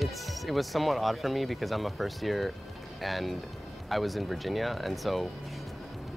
It's, it was somewhat odd for me because I'm a first year and I was in Virginia and so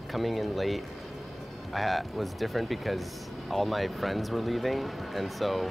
coming in late I was different because all my friends were leaving and so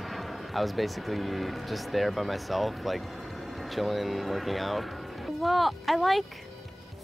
I was basically just there by myself like chilling, working out. Well, I like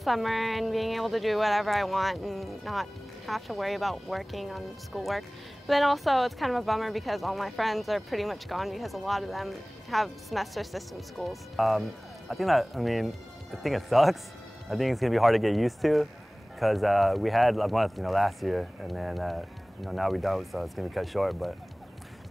summer and being able to do whatever I want and not have to worry about working on schoolwork. But then also it's kind of a bummer because all my friends are pretty much gone because a lot of them have semester system schools. Um, I think that, I mean, I think it sucks. I think it's gonna be hard to get used to because uh, we had a month, you know, last year and then, uh, you know, now we don't, so it's gonna be cut short, but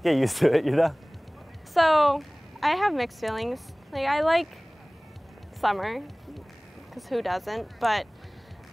get used to it, you know? So I have mixed feelings. Like I like summer, because who doesn't, but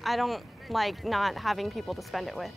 I don't like not having people to spend it with.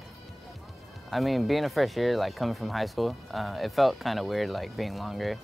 I mean, being a fresh year, like coming from high school, uh, it felt kind of weird, like being longer.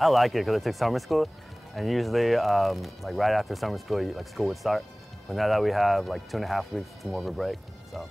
I like it because I took summer school, and usually, um, like right after summer school, like school would start. But now that we have like two and a half weeks, it's more of a break, so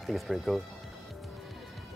I think it's pretty cool.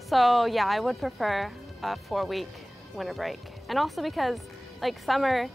So yeah, I would prefer a four-week winter break, and also because like summer,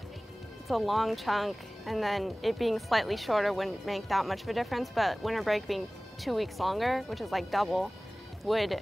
it's a long chunk, and then it being slightly shorter wouldn't make that much of a difference. But winter break being two weeks longer, which is like double, would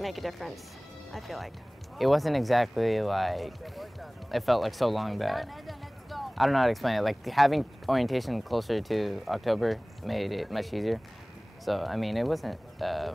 make a difference. I feel like. It wasn't exactly like it felt like so long that I don't know how to explain it. Like having orientation closer to October made it much easier. So I mean, it wasn't uh,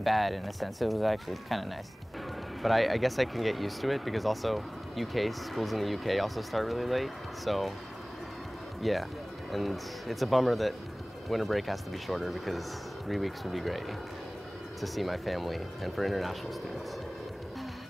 bad in a sense. It was actually kind of nice. But I, I guess I can get used to it because also UK schools in the UK also start really late. So yeah, and it's a bummer that winter break has to be shorter because three weeks would be great to see my family and for international students.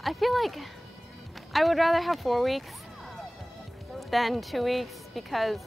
I feel like I would rather have four weeks than two weeks because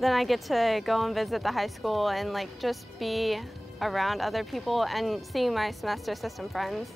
then I get to go and visit the high school and like just be around other people and seeing my semester system friends.